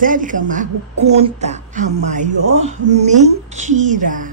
De Camargo conta a maior mentira.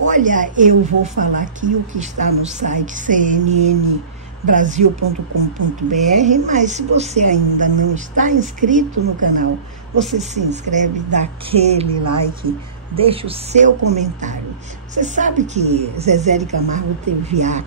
Olha, eu vou falar aqui o que está no site cnnbrasil.com.br, mas se você ainda não está inscrito no canal, você se inscreve, dá aquele like, deixa o seu comentário. Você sabe que Zezé Camargo teve a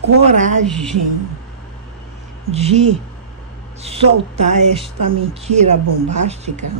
coragem de soltar esta mentira bombástica,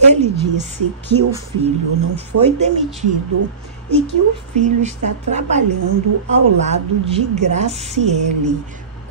ele disse que o filho não foi demitido e que o filho está trabalhando ao lado de Graciele.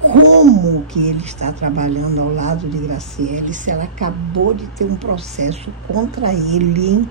Como que ele está trabalhando ao lado de Graciele se ela acabou de ter um processo contra ele,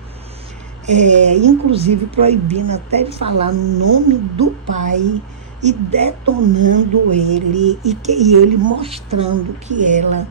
é, inclusive proibindo até de falar no nome do pai e detonando ele e, que, e ele mostrando que ela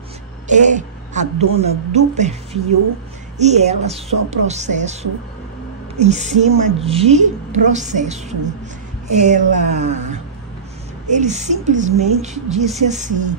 é a dona do perfil e ela só processo em cima de processo. Ela, ele simplesmente disse assim,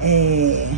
é,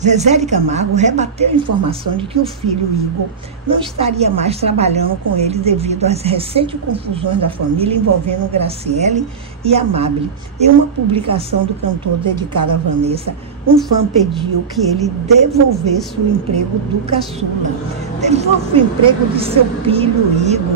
Zezé de Camargo rebateu a informação de que o filho Igor não estaria mais trabalhando com ele devido às recentes confusões da família envolvendo Graciele e Amable. Em uma publicação do cantor dedicada a Vanessa, um fã pediu que ele devolvesse o emprego do caçula. Devolva o emprego de seu filho Igor.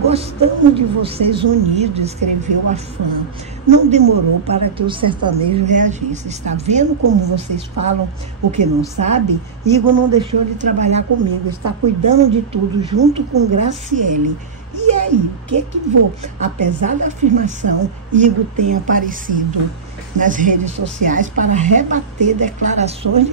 Gostamos de vocês unidos, escreveu a fã. Não demorou para que o sertanejo reagisse. Está vendo como vocês falam o que não sabe? Igor não deixou de trabalhar comigo, está cuidando de tudo junto com Graciele. E aí, o que é que vou? Apesar da afirmação, Igor tem aparecido nas redes sociais para rebater declarações de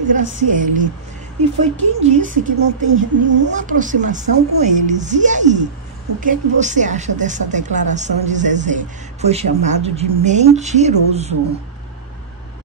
Graciele. E foi quem disse que não tem nenhuma aproximação com eles. E aí? O que é que você acha dessa declaração de Zezé? Foi chamado de mentiroso.